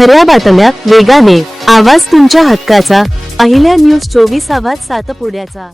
खऱ्या बातम्या वेगाने. आवाज तुमच्या हक्काचा. पहिल्या न्यूज चोवीस आवाज सातपुड्याचा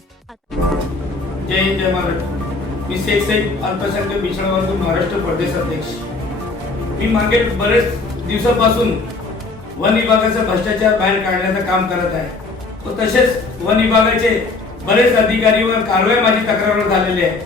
जय हिंद जय महाराष्ट्र मी शेख साहेब वर्ग महाराष्ट्र प्रदेश अध्यक्ष. मी मागे बरेच दिवसापासून वन विभागाचा भ्रष्टाचार बाहेर काढण्याचं काम करत आहे. व तसेच वन विभागाचे बरेच अधिकारीवर कारवाई माझी तक्रारवर झालेली आहे.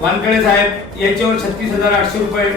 वानकडे साहेब याच्यावर छत्तीस हजार आठशे रुपये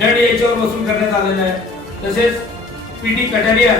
दंड याच्यावर वसूल करण्यात आलेला आहे. तसेच पी टी कटारिया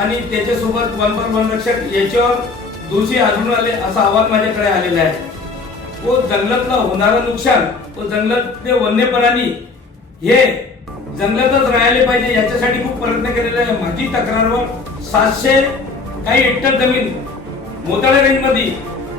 आणि त्याच्यासोबत वन पर वन रक्षक याच्यावर दोषी आढळून आले असा अहवाल माझ्याकडे आलेला आहे. व जंगलातलं होणारं नुकसान व जंगलातले वन्य प्राणी हे जंगलातच राहिले पाहिजे याच्यासाठी खूप प्रयत्न केलेला आहे. माझी तक्रारवर सातशे काही हेक्टर जमीन मोताळा रेंजमध्ये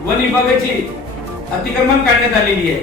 वन विभागाची अतिक्रमण काढण्यात आलेली आहे.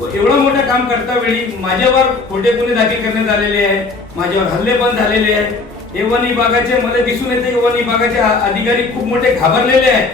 एवढं मोठं काम करता वेळी माझ्यावर खोटे गुन्हे दाखल करण्यात आलेले आहे माझ्यावर हल्ले पण झालेले आहे हे वन विभागाचे मला दिसून येते की वन विभागाचे अधिकारी खूप मोठे घाबरलेले आहेत.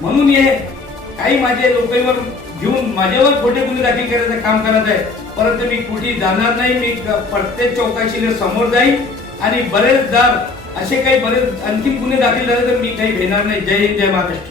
म्हणून हे काही माझे लोकांवर घेऊन माझ्यावर खोटे गुन्हे दाखल करायचं काम करत आहे परंतु मी कुठे जाणार नाही मी प्रत्येक चौकशीला समोर जाईल आणि बरेचदा असे काही बरेच आणखी गुन्हे दाखल झाले तर मी काही घेणार नाही. जय हिंद जय महाराष्ट्र.